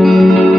Música